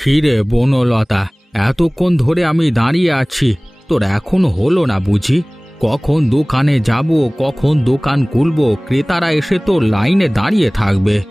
খিরে বনলতা এতক্ষণ ধরে আমি দাঁড়িয়ে আছি। তোর এখন হলো না বুঝি? কখন দোকানে যাব কখন দোকান খুলবো ক্রেতারা এসে তো লাইনে দাঁড়িয়ে থাকবে।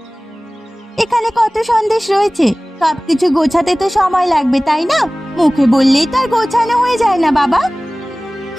এখানে কত সন্দেশ রয়েছে। সবকিছু গোছাতে তো সময় লাগবে তাই না? মুখে বললেই তো আর গোছানো হয়ে যায় না বাবা।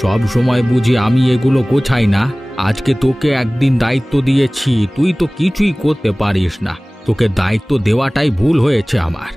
সব সময় বুঝি আমি এগুলো গোছাই না। আজকে তোকে একদিন দায়িত্ব দিয়েছি তুই তো কিছুই করতে পারিস না। তোকে দায়িত্ব দেওয়াটাই ভুল হয়েছে আমার।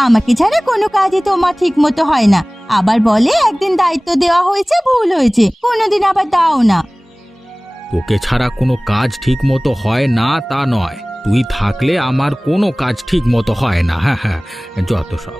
আমাকে ছাড়া কোনো কাজই তোমার ঠিক মতো হয় না। আবার বলে একদিন দায়িত্ব দেওয়া হয়েছে ভুল হয়েছে। কোনোদিন আবার দাও না। তোকে ছাড়া কোনো কাজ ঠিক মতো হয় না তা নয়। তুই থাকলে আমার কোনো কাজ ঠিক মতো হয় না। হ্যাঁ হ্যাঁ যত সব।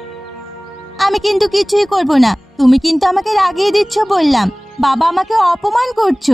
আমি কিন্তু কিছুই করব না। তুমি কিন্তু আমাকে রাগিয়ে দিচ্ছ বললাম। বাবা আমাকে অপমান করছ।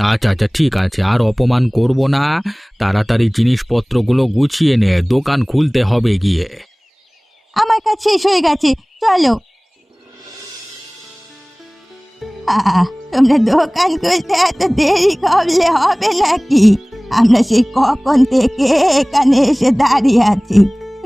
আচ্ছা আচ্ছা ঠিক আছে। আর অপমান করব না। তাড়াতাড়ি জিনিসপত্রগুলো গুছিয়ে নে। দোকান খুলতে হবে গিয়ে। আমার কাজ শেষ হয়ে গেছে। চলো। তোমরা দোকান খুলতে এত দেরি করলে হবে নাকি? আমরা সেই কখন থেকে এখানে এসে দাঁড়িয়ে আছি।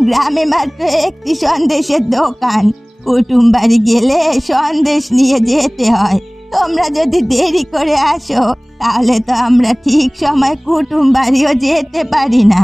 গ্রামে মাত্র একটি সন্দেশের দোকান। কুটুম বাড়ি গেলে সন্দেশ নিয়ে যেতে হয়। তোমরা যদি দেরি করে আসো, তাহলে তো আমরা ঠিক সময় কুটুম বাড়িও যেতে পারি না।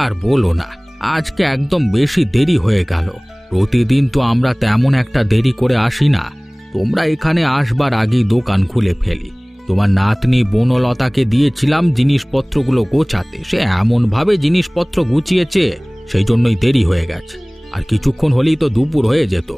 আর বলো না আজকে একদম বেশি দেরি হয়ে গেল। প্রতিদিন তো আমরা তেমন একটা দেরি করে আসি না। তোমরা এখানে আসবার আগেই দোকান খুলে ফেলি। তোমার নাতনি বনলতাকে দিয়েছিলাম জিনিসপত্রগুলো গোছাতে। সে এমনভাবে জিনিসপত্র গুছিয়েছে, সেই জন্যই দেরি হয়ে গেছে। আর কিছুক্ষণ হলেই তো দুপুর হয়ে যেত।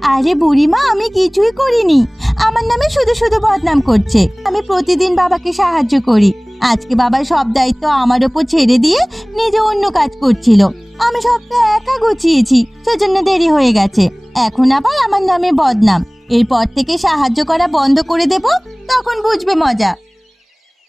আরে বুড়িমা, আমি কিছুই করিনি। আমার নামে শুধু শুধু বদনাম করছে। আমি প্রতিদিন বাবাকে সাহায্য করি। আজকে বাবার সব দায়িত্ব আমার ওপর ছেড়ে দিয়ে নিজে অন্য কাজ করছিল। আমি সবটা একা গুছিয়েছি, সেজন্য দেরি হয়ে গেছে। এখন আবার আমার নামে বদনাম। এরপর থেকে সাহায্য করা বন্ধ করে দেব, তখন বুঝবে মজা।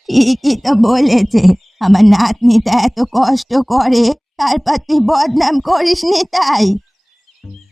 ঠিকই তো বলেছে, আমার নাতনিটা এত কষ্ট করে তারপর তুই বদনাম করিসনি তাই।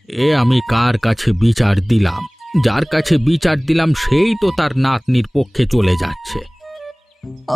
এ আমি কার কাছে বিচার দিলাম? যার কাছে বিচার দিলাম, সেই তো তার নাতনির পক্ষে চলে যাচ্ছে।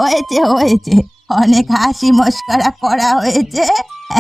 হয়েছে হয়েছে। অনেক হাসি মস্করা করা হয়েছে।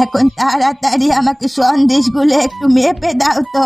এখন তাড়াতাড়ি আমাকে সন্দেশগুলো একটু মেপে দাও তো।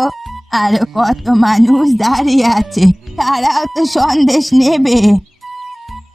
আরও কত মানুষ দাঁড়িয়ে আছে, তারাও তো সন্দেশ নেবে।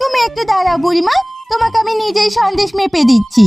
তুমি একটু দাঁড়াও বুড়িমা, তোমাকে আমি নিজেই সন্দেশ মেপে দিচ্ছি।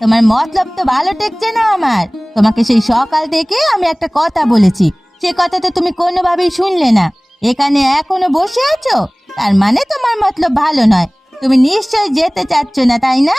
তোমার মতলব তো ভালো টেকছে না আমার। তোমাকে সেই সকাল থেকে আমি একটা কথা বলেছি। সে কথা তো তুমি কোনোভাবেই শুনলে না। এখানে এখনও বসে আছো? তার মানে তোমার মতলব ভালো নয়। তুমি নিশ্চয় যেতে চাচ্ছ না তাই না?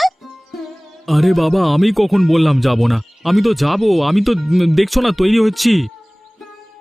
আরে বাবা আমি কখন বললাম যাব না? আমি তো যাব আমি তো উম, দেখছ না তৈরি হচ্ছি।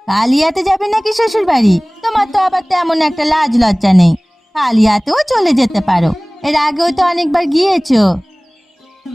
কালিয়াতে যাবে নাকি শ্বশুর বাড়ি তোমার তো আবার তেমন একটা লাজ লজ্জা নেই। কালিয়াতেও চলে যেতে পারো। এর আগেও তো অনেকবার গিয়েছো।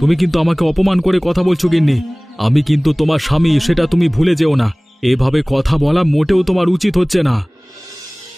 তুমি কিন্তু আমাকে অপমান করে কথা বলছো গিন্নি। আমি কিন্তু তোমার স্বামী সেটা তুমি ভুলে যেও না। এভাবে কথা বলা মোটেও তোমার উচিত হচ্ছে না।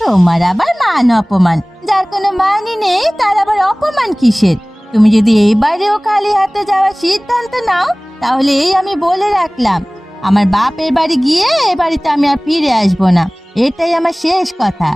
তোমার আবার মান অপমান। যার কোনো মানই নেই তার আবার অপমান কিসের? তুমি যদি এইবারেও খালি হাতে যাওয়ার সিদ্ধান্ত নাও তাহলে এই আমি বলে রাখলাম। আমার বাপের বাড়ি গিয়ে এ বাড়িতে আমি আর ফিরে আসব না। এটাই আমার শেষ কথা।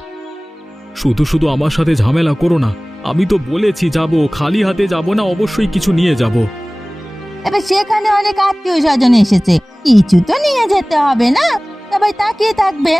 শুধু শুধু আমার সাথে ঝামেলা করো না। আমি তো বলেছি যাব খালি হাতে যাব না অবশ্যই কিছু নিয়ে যাব। এবার সেখানে অনেক আত্মীয় স্বজন এসেছে। কিছু তো নিয়ে যেতে হবে না। সবাই তাকিয়ে থাকবে।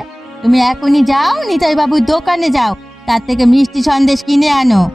তুমি এখনই যাও, নিতাই বাবুর দোকানে যাও। তার থেকে মিষ্টি সন্দেশ কিনে আনো।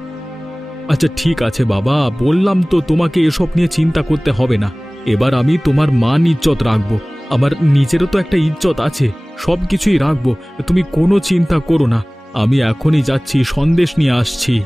আচ্ছা ঠিক আছে বাবা, বললাম তো তোমাকে এসব নিয়ে চিন্তা করতে হবে না। এবার আমি তোমার মান ইজ্জত রাখব। আমার নিজেরও তো একটা ইজ্জত আছে, সব কিছুই রাখব। তুমি কোনো চিন্তা করো না। আমি এখনই যাচ্ছি, সন্দেশ নিয়ে আসছি।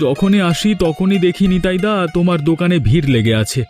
যখনই আসি তখনই দেখি নিতাইদা তোমার দোকানে ভিড় লেগে আছে।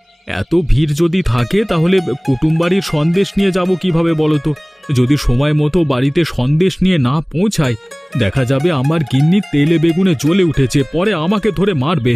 এত ভিড় যদি থাকে তাহলে কুটুমবাড়ির সন্দেশ নিয়ে যাব কীভাবে বলো তো? যদি সময় মতো বাড়িতে সন্দেশ নিয়ে না পৌঁছায় দেখা যাবে আমার গিন্নি তেলে বেগুনে জ্বলে উঠেছে পরে আমাকে ধরে মারবে।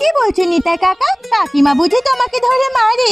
কি বলছো নিতাই কাকা? কাকিমা বুঝি তোমাকে ধরে মারে?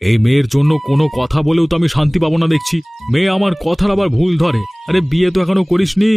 এই মেয়ের জন্য কোনো কথা বলেও তো আমি শান্তি পাবো না দেখছি। মেয়ে আমার কথার আবার ভুল ধরে। আরে বিয়ে তো এখনও করিসনি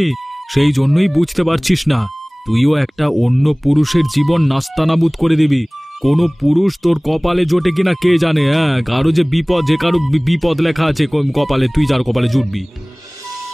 সেই জন্যই বুঝতে পারছিস না। তুইও একটা অন্য পুরুষের জীবন নাস্তানাবুদ করে দিবি। কোনো পুরুষ তোর কপালে জোটে কিনা কে জানে হ্যাঁ? কারও যে বিপদ যে কারও বি- বিপদ লেখা আছে কোন কপালে তুই যার কপালে জুটবি।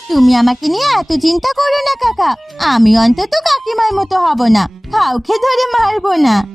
তুমি আমাকে নিয়ে এত চিন্তা করো না কাকা। আমি অন্তত কাকিমার মতো হব না। কাউকে ধরে মারবো না।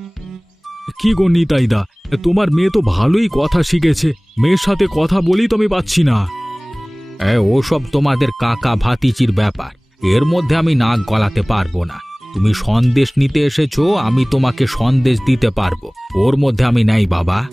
কি গো নিতাইদা তোমার মেয়ে তো ভালোই কথা শিখেছে। মেয়ের সাথে কথা বলি তো আমি পাচ্ছি না। ওসব তোমাদের কাকা ভাতিচির ব্যাপার। এর মধ্যে আমি নাক গলাতে পারব না। তুমি সন্দেশ নিতে এসেছ আমি তোমাকে সন্দেশ দিতে পারব। ওর মধ্যে আমি নাই বাবা।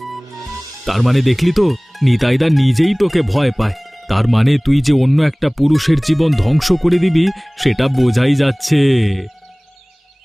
তার মানে দেখলি তো নিতাইদা নিজেই তোকে ভয় পায়। তার মানে তুই যে অন্য একটা পুরুষের জীবন ধ্বংস করে দিবি সেটা বোঝাই যাচ্ছে।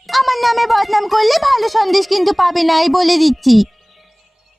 আমার নামে বদনাম করলে ভালো সন্দেশ কিন্তু পাবে না এই বলে দিচ্ছি।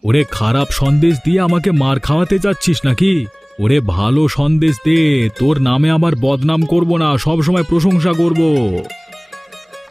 ওরে খারাপ সন্দেশ দিয়ে আমাকে মার খাওয়াতে যাচ্ছিস নাকি? ওরে ভালো সন্দেশ দে তোর নামে আমার বদনাম করব না সব সময় প্রশংসা করব।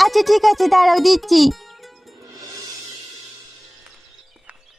আচ্ছা ঠিক আছে দাঁড়াও দিচ্ছি।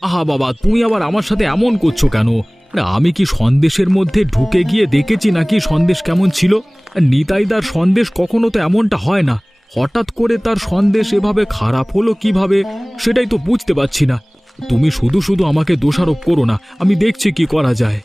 আহা বাবা তুমি আবার আমার সাথে এমন করছ কেন? আরে আমি কি সন্দেশের মধ্যে ঢুকে গিয়ে দেখেছি নাকি সন্দেশ কেমন ছিল? নিতাইদার সন্দেশ কখনো তো এমনটা হয় না। হঠাৎ করে তার সন্দেশ এভাবে খারাপ হলো কীভাবে সেটাই তো বুঝতে পারছি না। তুমি শুধু শুধু আমাকে দোষারোপ করো না আমি দেখছি কি করা যায়।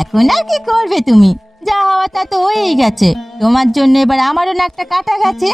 এখন আর কি করবে তুমি? যা হওয়া তা তো হয়েই গেছে। তোমার জন্য এবার আমারও না একটা কাটা গেছে।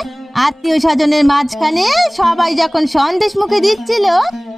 আত্মীয় স্বজনের মাঝখানে সবাই যখন সন্দেশ মুখে দিচ্ছিল,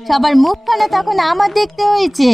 সবার মুখখানা তখন আমার দেখতে হয়েছে।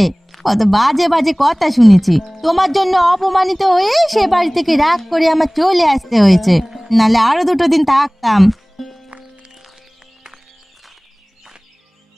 কত বাজে বাজে কথা শুনেছি। তোমার জন্য অপমানিত হয়ে সে বাড়ি থেকে রাগ করে আমার চলে আসতে হয়েছে। নালে আরও দুটো দিন থাকতাম।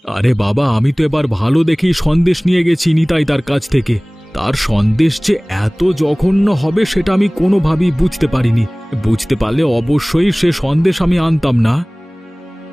আরে বাবা, আমি তো এবার ভালো দেখেই সন্দেশ নিয়ে গেছি নিতাই তার কাছ থেকে। তার সন্দেশ যে এত জঘন্য হবে সেটা আমি কোনোভাবেই বুঝতে পারিনি। বুঝতে পারলে অবশ্যই সে সন্দেশ আমি আনতাম না।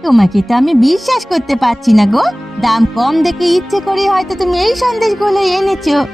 তোমাকে তো আমি বিশ্বাস করতে পারছি না গো। দাম কম দেখে ইচ্ছে করে হয়তো তুমি এই সন্দেশগুলো এনেছো।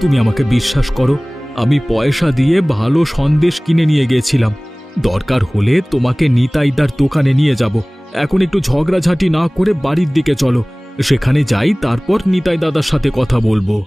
তুমি আমাকে বিশ্বাস করো আমি পয়সা দিয়ে ভালো সন্দেশ কিনে নিয়ে গেছিলাম। দরকার হলে তোমাকে নিতাইদার দোকানে নিয়ে যাব। এখন একটু ঝগড়াঝাটি না করে বাড়ির দিকে চলো। সেখানে যাই তারপর নিতাই দাদার সাথে কথা বলব।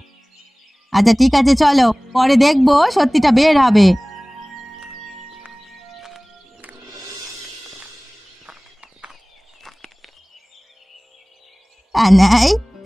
আচ্ছা ঠিক আছে, চলো। পরে দেখব সত্যিটা বের হবে।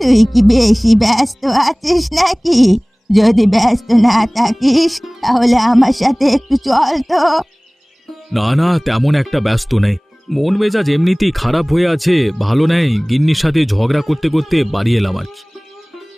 তুই কি বেশি ব্যস্ত আছিস নাকি? যদি ব্যস্ত না থাকিস, তাহলে আমার সাথে একটু চল তো। না না, তেমন একটা ব্যস্ত নেই। মন মেজাজ এমনিতেই খারাপ হয়ে আছে, ভালো নেই। গিন্নির সাথে ঝগড়া করতে করতে বাড়ি এলাম আর কি।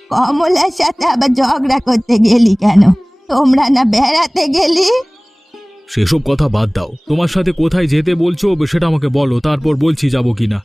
কমলার সাথে আবার ঝগড়া করতে গেলি কেন? তোমরা না বেড়াতে গেলি? সেসব কথা বাদ দাও। তোমার সাথে কোথায় যেতে বলছো সেটা আমাকে বলো তারপর বলছি যাব কিনা।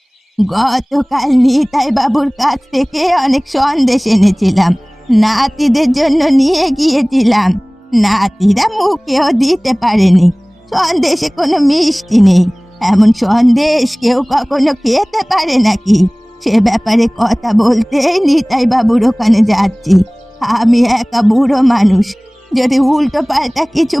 গতকাল নিতাই বাবুর কাছ থেকে অনেক সন্দেশ এনেছিলাম। নাতিদের জন্য নিয়ে গিয়েছিলাম। নাতিরা মুখেও দিতে পারেনি। সন্দেশে কোনো মিষ্টি নেই। এমন সন্দেশ কেউ কখনো খেতে পারে নাকি? সে ব্যাপারে কথা বলতে নিতাই বাবুর ওখানে যাচ্ছি। আমি একা বুড়ো মানুষ। যদি উল্টো পাল্টা কিছু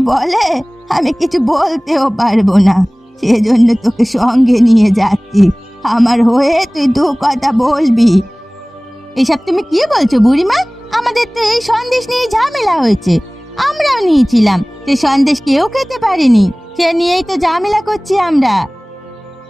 বলে, আমি কিছু বলতেও পারব না। সেজন্য তোকে সঙ্গে নিয়ে যাচ্ছি। আমার হয়ে তুই দু কথা বলবি। এসব তুমি কি বলছো বুড়িমা? আমাদের তো এই সন্দেশ নিয়ে ঝামেলা হয়েছে। আমরাও নিয়েছিলাম। সে সন্দেশ কেউ খেতে পারেনি। সে নিয়েই তো ঝামেলা করছি আমরা।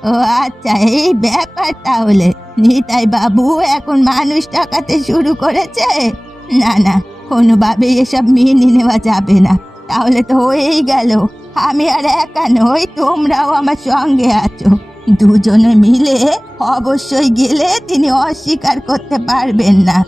ও আচ্ছা এই ব্যাপার তাহলে। নিতাই বাবু, এখন মানুষ টাকাতে শুরু করেছে। না না, কোনোভাবে এসব মেনে নেওয়া যাবে না। তাহলে তো হয়েই গেল। আমি আর একা নই, তোমরাও আমার সঙ্গে আছো। দুজনে মিলে অবশ্যই গেলে তিনি অস্বীকার করতে পারবেন না।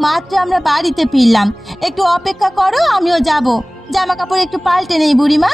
মাত্র আমরা বাড়িতে ফিরলাম। একটু অপেক্ষা করো, আমিও যাব। জামা কাপড় একটু পাল্টে নেই বুড়িমা।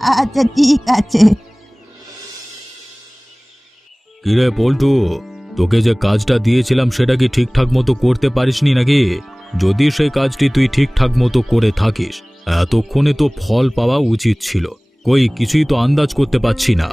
আচ্ছা ঠিক আছে। কিরে পল্টু তোকে যে কাজটা দিয়েছিলাম সেটা কি ঠিকঠাক মতো করতে পারিসনি নাকি? যদি সেই কাজটি তুই ঠিকঠাক মতো করে থাকিস এতক্ষণে তো ফল পাওয়া উচিত ছিল। কই কিছুই তো আন্দাজ করতে পারছি না।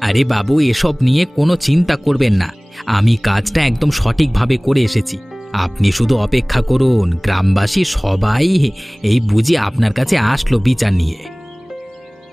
আরে বাবু এসব নিয়ে কোনো চিন্তা করবেন না। আমি কাজটা একদম সঠিকভাবে করে এসেছি। আপনি শুধু অপেক্ষা করুন গ্রামবাসী সবাই এই বুঝি আপনার কাছে আসলো বিচার নিয়ে।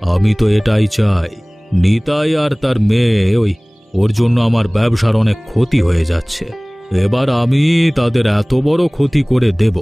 আমি তো এটাই চাই। নিতাই আর তার মেয়ে ওই ওর জন্য আমার ব্যবসার অনেক ক্ষতি হয়ে যাচ্ছে। এবার আমি তাদের এত বড় ক্ষতি করে দেব,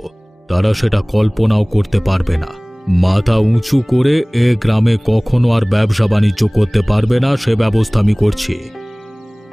তারা সেটা কল্পনাও করতে পারবে না। মাথা উঁচু করে এ গ্রামে কখনো আর ব্যবসা বাণিজ্য করতে পারবে না, সে ব্যবস্থা আমি করছি।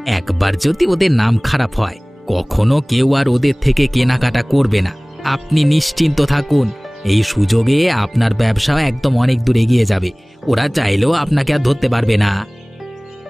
একবার যদি ওদের নাম খারাপ হয়, কখনো কেউ আর ওদের থেকে কেনাকাটা করবে না। আপনি নিশ্চিন্ত থাকুন, এই সুযোগে আপনার ব্যবসা একদম অনেক দূর এগিয়ে যাবে। ওরা চাইলেও আপনাকে আর ধরতে পারবে না।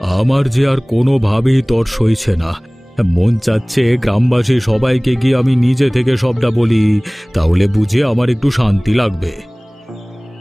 আমার যে আর কোনোভাবেই তর সইছে না। মন চাচ্ছে গ্রামবাসী সবাইকে গিয়ে আমি নিজে থেকে সবটা বলি তাহলে বুঝে আমার একটু শান্তি লাগবে।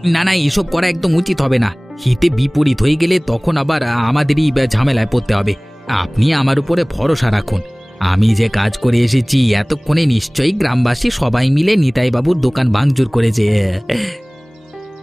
না না এসব করা একদম উচিত হবে না। হিতে বিপরীত হয়ে গেলে তখন আবার আমাদেরই ঝামেলায় পড়তে হবে। আপনি আমার উপরে ভরসা রাখুন। আমি যে কাজ করে এসেছি এতক্ষণে নিশ্চয়ই গ্রামবাসী সবাই মিলে নিতাই বাবুর দোকান ভাঙচুর করেছে।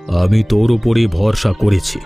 আমি তোর উপরই ভরসা করেছি।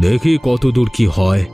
দেখি কতদূর কি হয়।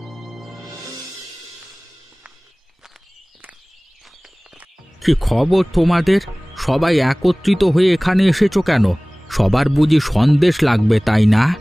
কি খবর তোমাদের? সবাই একত্রিত হয়ে এখানে এসেছ কেন? সবার বুঝি সন্দেশ লাগবে তাই না?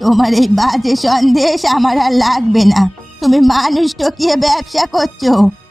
তোমার এই বাজে সন্দেশ আমার আর লাগবে না। তুমি মানুষ ঠকিয়ে ব্যবসা করছ?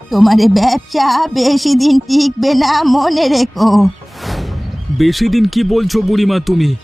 তোমার এই ব্যবসা বেশি দিন টিকবে না মনে রেখো। বেশি দিন কি বলছো বুড়িমা তুমি?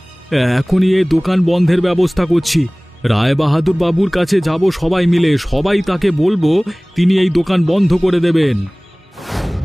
এখনই এ দোকান বন্ধের ব্যবস্থা করছি। রায় বাহাদুর বাবুর কাছে যাব সবাই মিলে। সবাই তাকে বলব তিনি এই দোকান বন্ধ করে দেবেন।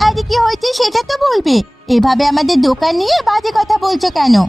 আরে কি হয়েছে সেটা তো বলবে। এভাবে আমাদের দোকান নিয়ে বাজে কথা বলছো কেন?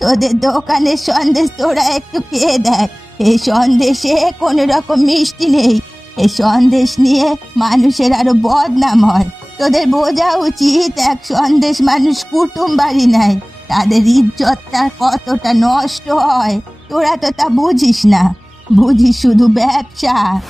তোদের দোকানের সন্দেশ তোরা একটু খেয়ে দেখ। এই সন্দেশে কোনো রকম মিষ্টি নেই। এই সন্দেশ নিয়ে মানুষের আরও বদনাম হয়। তোদের বোঝা উচিত এক সন্দেশ মানুষ কুটুম বাড়ি নেয়। তাদের ইজ্জতটা কতটা নষ্ট হয়। তোরা তো তা বুঝিস না। বুঝিস শুধু ব্যবসা।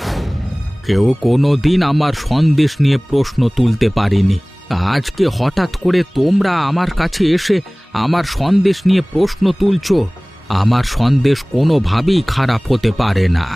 কেউ কোনো দিন আমার সন্দেশ নিয়ে প্রশ্ন তুলতে পারেনি। আজকে হঠাৎ করে তোমরা আমার কাছে এসে আমার সন্দেশ নিয়ে প্রশ্ন তুলছ। আমার সন্দেশ কোনোভাবেই খারাপ হতে পারে না।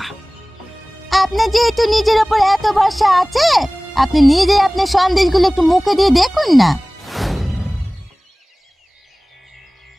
আপনার যেহেতু নিজের ওপর এত ভরসা আছে, আপনি নিজে আপনার সন্দেশগুলো একটু মুখে দিয়ে দেখুন না।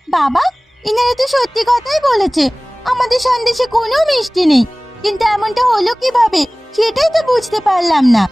বাবা, ইনারা তো সত্যি কথাই বলেছে, আমাদের সন্দেশে কোনো মিষ্টি নেই, কিন্তু এমনটা হলো কীভাবে? সেটাই তো বুঝতে পারলাম না।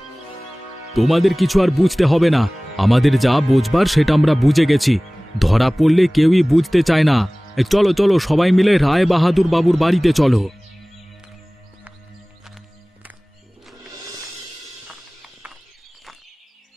তোমাদের কিছু আর বুঝতে হবে না। আমাদের যা বুঝবার সেটা আমরা বুঝে গেছি। ধরা পড়লে কেউই বুঝতে চায় না। এই চলো চলো সবাই মিলে রায় বাহাদুর বাবুর বাড়িতে চলো।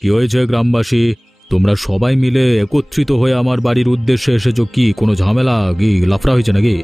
কি হয়েছে গ্রামবাসী? তোমরা সবাই মিলে একত্রিত হয়ে আমার বাড়ির উদ্দেশ্যে এসেছ কি? কোনো ঝামেলা? কি লাফড়া হয়েছে নাকি?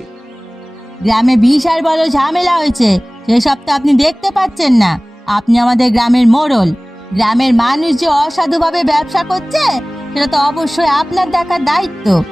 গ্রামে বিশাল বড় ঝামেলা হয়েছে। সেসব তো আপনি দেখতে পাচ্ছেন না। আপনি আমাদের গ্রামের মোড়ল। গ্রামের মানুষ যে অসাধুভাবে ব্যবসা করছে সেটা তো অবশ্যই আপনার দেখার দায়িত্ব।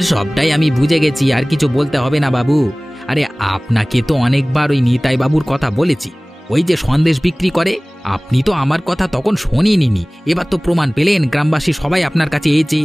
সবটাই আমি বুঝে গেছি আর কিছু বলতে হবে না বাবু। আরে আপনাকে তো অনেকবার ওই নিতাই বাবুর কথা বলেছি। ওই যে সন্দেশ বিক্রি করে আপনি তো আমার কথা তখন শোনেনি এবার তো প্রমাণ পেলেন গ্রামবাসী সবাই আপনার কাছে এসে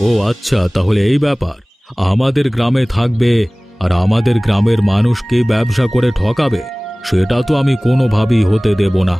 ও আচ্ছা তাহলে এই ব্যাপার। আমাদের গ্রামে থাকবে আর আমাদের গ্রামের মানুষকে ব্যবসা করে ঠকাবে, সেটা তো আমি কোনোভাবেই হতে দেব না।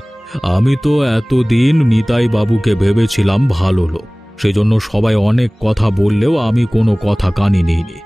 আমি তো এতদিন নিতাই বাবুকে ভেবেছিলাম ভালো লোক, সেজন্য সবাই অনেক কথা বললেও আমি কোনো কথা কানে নিইনি।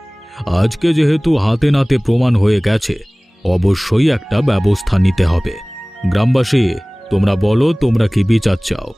আজকে যেহেতু হাতে নাতে প্রমাণ হয়ে গেছে, অবশ্যই একটা ব্যবস্থা নিতে হবে। গ্রামবাসী, তোমরা বলো, তোমরা কি বিচার চাও?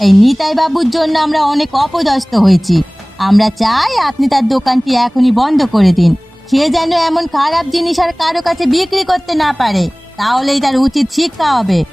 এই নিতাই বাবুর জন্য আমরা অনেক অপদস্থ হয়েছি। আমরা চাই আপনি তার দোকানটি এখনই বন্ধ করে দিন। সে যেন এমন খারাপ জিনিস আর কারও কাছে বিক্রি করতে না পারে তাহলেই তার উচিত শিক্ষা হবে।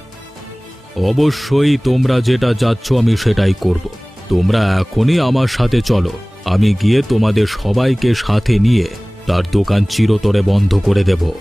অবশ্যই তোমরা যেটা যাচ্ছ আমি সেটাই করব। তোমরা এখনই আমার সাথে চলো আমি গিয়ে তোমাদের সবাইকে সাথে নিয়ে তার দোকান চিরতরে বন্ধ করে দেব।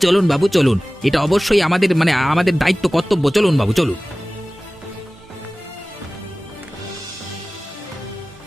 চলুন বাবু চলুন। এটা অবশ্যই আমাদের মানে আমাদের দায়িত্ব কর্তব্য। চলুন বাবু চলুন।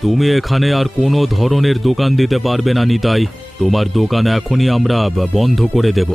তুমি এখানে আর কোনো ধরনের দোকান দিতে পারবে না, নিতাই। তোমার দোকান এখনই আমরা বন্ধ করে দেব।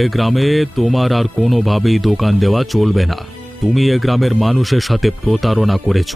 এ গ্রামে তোমার আর কোনোভাবেই দোকান দেওয়া চলবে না। তুমি এ গ্রামের মানুষের সাথে প্রতারণা করেছ,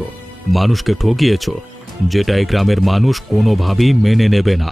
মানুষকে ঠকিয়েছ, যেটা এই গ্রামের মানুষ কোনোভাবেই মেনে নেবে না।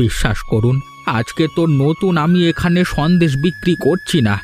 বিশ্বাস করুন, আজকে তো নতুন আমি এখানে সন্দেশ বিক্রি করছি না।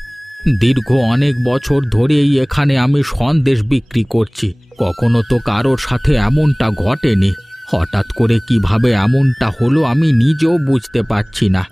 দীর্ঘ অনেক বছর ধরেই এখানে আমি সন্দেশ বিক্রি করছি। কখনো তো কারোর সাথে এমনটা ঘটেনি। হঠাৎ করে কীভাবে এমনটা হলো আমি নিজেও বুঝতে পারছি না।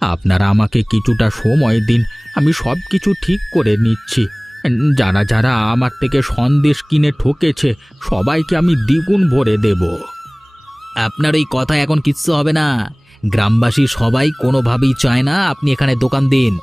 আপনারা আমাকে কিছুটা সময় দিন, আমি সব কিছু ঠিক করে নিচ্ছি। যারা যারা আমার থেকে সন্দেশ কিনে ঠকেছে, সবাইকে আমি দ্বিগুণ ভরে দেব। আপনার এই কথা এখন কিচ্ছু হবে না। গ্রামবাসী সবাই কোনোভাবেই চায় না আপনি এখানে দোকান দিন।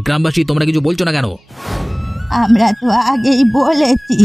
গ্রামবাসী, তোমরা কিছু বলছো না কেন? আমরা তো আগেই বলেছি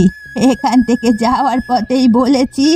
এখান থেকে যাওয়ার পথেই বলেছি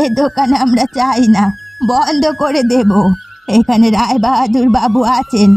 এ দোকান আমরা চাই না বন্ধ করে দেব। এখানে রায় বাহাদুর বাবু আছেন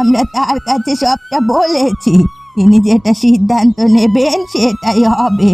আমরা তার কাছে সবটা বলেছি তিনি যেটা সিদ্ধান্ত নেবেন সেটাই হবে।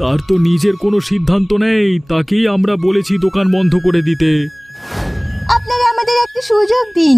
তার তো নিজের কোনো সিদ্ধান্ত নেই তাকেই আমরা বলেছি দোকান বন্ধ করে দিতে। আপনারা আমাদের একটা সুযোগ দিন।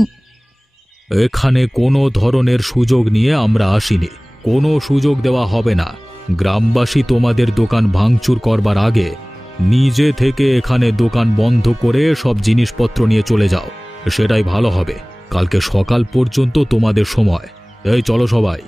এখানে কোনো ধরনের সুযোগ নিয়ে আমরা আসিনি। কোনো সুযোগ দেওয়া হবে না। গ্রামবাসী তোমাদের দোকান ভাঙচুর করবার আগে নিজে থেকে এখানে দোকান বন্ধ করে সব জিনিসপত্র নিয়ে চলে যাও। সেটাই ভালো হবে। কালকে সকাল পর্যন্ত তোমাদের সময়। এই চলো সবাই।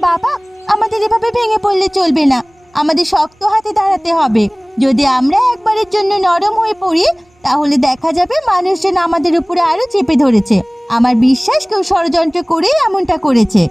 বাবা, আমাদের এভাবে ভেঙে পড়লে চলবে না। আমাদের শক্ত হাতে দাঁড়াতে হবে। যদি আমরা একবারের জন্য নরম হয়ে পড়ি তাহলে দেখা যাবে মানুষজন আমাদের উপরে আরও চেপে ধরেছে। আমার বিশ্বাস কেউ ষড়যন্ত্র করেই এমনটা করেছে।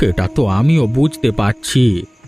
সেটা তো আমিও বুঝতে পারছি।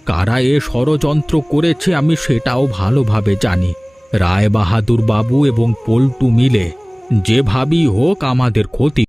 কারা এ ষড়যন্ত্র করেছে আমি সেটাও ভালোভাবে জানি। রায় বাহাদুর বাবু এবং পল্টু মিলে। যেভাবেই হোক আমাদের ক্ষতি